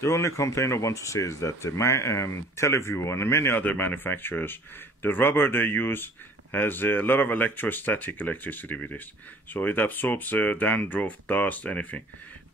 The only complaint I want to say is that the um, Televue and many other manufacturers, the rubber they use has a lot of electrostatic electricity with it. So it absorbs uh, dandruff, dust, anything.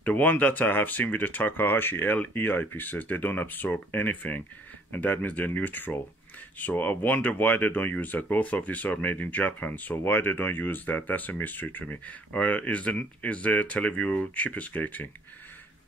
The one that I have seen with the Takahashi LE pieces, they don't absorb anything, and that means they're neutral. So I wonder why they don't use that. Both of these are made in Japan, so why they don't use that? That's a mystery to me. Or is the is the Televue cheapskating?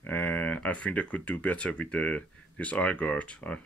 Uh, I think they could do better with the this eye guard. Uh,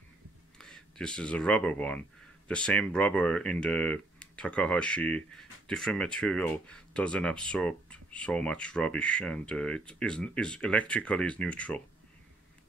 this is a rubber one. The same rubber in the Takahashi, different material doesn't absorb so much rubbish and uh, it is, is electrically is neutral.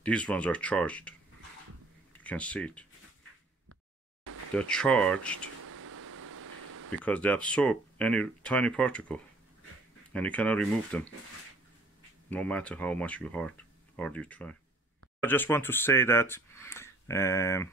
These ones are charged. You can see it. They're charged because they absorb any tiny particle and you cannot remove them no matter how much you hard, hard you try. I just want to say that um,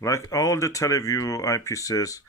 like all the Televue eyepieces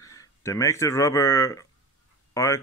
they make the rubber eye,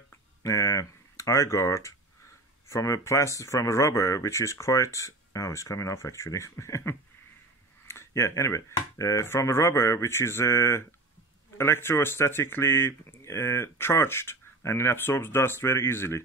uh, eye guard from a plastic from a rubber which is quite oh it's coming off actually yeah anyway uh, from a rubber which is uh, electrostatically uh, charged and it absorbs dust very easily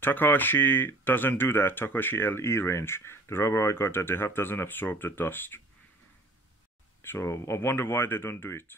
Takahashi doesn't do that Takahashi LE range the rubber eye guard that they have doesn't absorb the dust so I wonder why they don't do it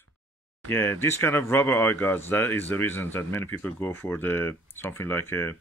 yeah, this kind of rubber eye guards, that is the reason that many people go for the something like a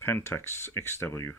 Pentax XW.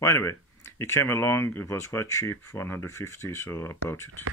By the way, it came along, it was quite cheap, 150, so about it.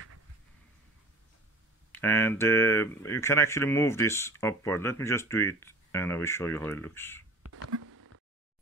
And uh, you can actually move this upward. Let me just do it and I will show you how it looks.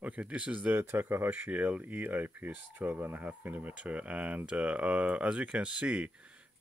Okay, this is the Takahashi LE eyepiece, 12 and a half millimeter, and uh, uh, as you can see,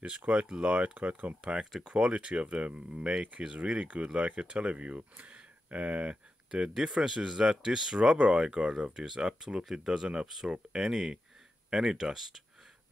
it's quite light, quite compact. The quality of the make is really good, like a Televue. Uh, the difference is that this rubber eye guard of this absolutely doesn't absorb any any dust.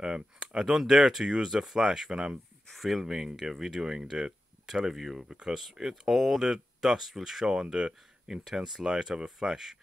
Um, I don't dare to use the flash when I'm filming, uh, videoing the Televue because it, all the dust will show on the intense light of a flash.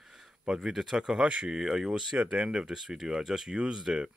But with the Takahashi, uh, you will see at the end of this video, I just used the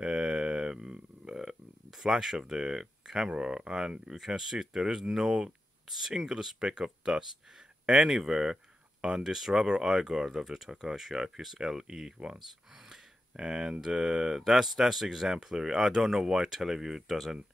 um, uh, flash of the camera and you can see there is no single speck of dust anywhere on this rubber eye guard of the Takahashi eyepiece LE ones and uh, that's that's exemplary. I don't know why Televue doesn't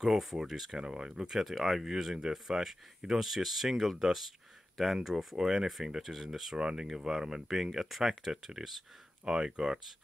go for this kind of eye look at the eye using the flash you don't see a single dust dandruff or anything that is in the surrounding environment being attracted to these eye guards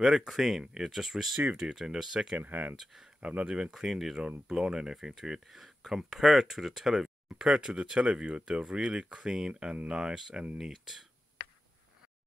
very clean. It just received it in the second hand. I've not even cleaned it or blown anything to it. Compared to the Televue, compared to the Televue, they're really clean and nice and neat.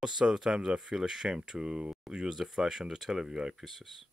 Most of the times I feel ashamed to use the flash on the Televue eyepieces.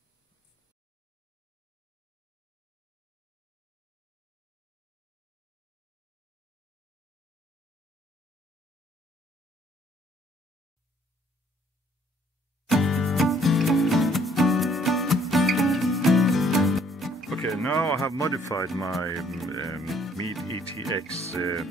Okay, now I have modified my um, Meade ETX uh,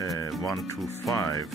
uh, 125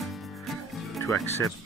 to accept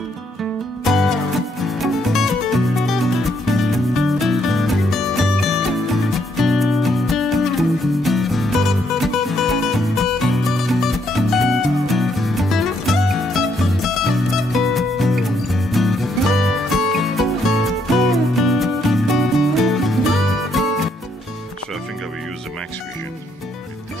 So I think I will use the max vision with this.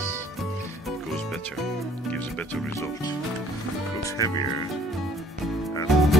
It goes better, gives a better result, it looks heavier. And